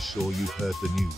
sure you've heard the news.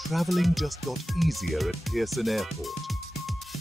Traveling just got easier at Pearson Airport.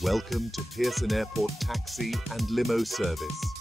Welcome to Pearson Airport Taxi and Limo Service.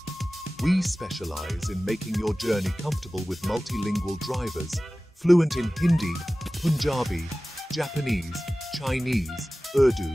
We specialize in making your journey comfortable with multilingual drivers, fluent in Hindi, Punjabi, Japanese, Chinese, Urdu,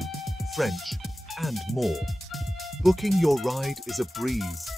French, and more. Booking your ride is a breeze.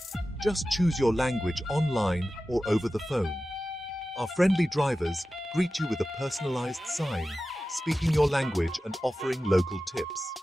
Just choose your language online or over the phone. Our friendly drivers greet you with a personalized sign, speaking your language and offering local tips.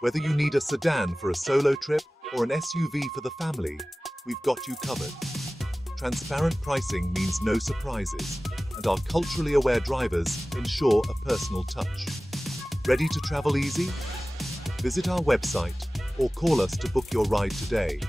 Whether you need a sedan for a solo trip or an SUV for the family, we've got you covered. Transparent pricing means no surprises, and our culturally aware drivers ensure a personal touch. Ready to travel easy? Visit our website or call us to book your ride today.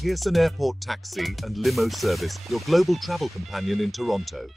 Pearson Airport Taxi and Limo Service, your global travel companion in Toronto.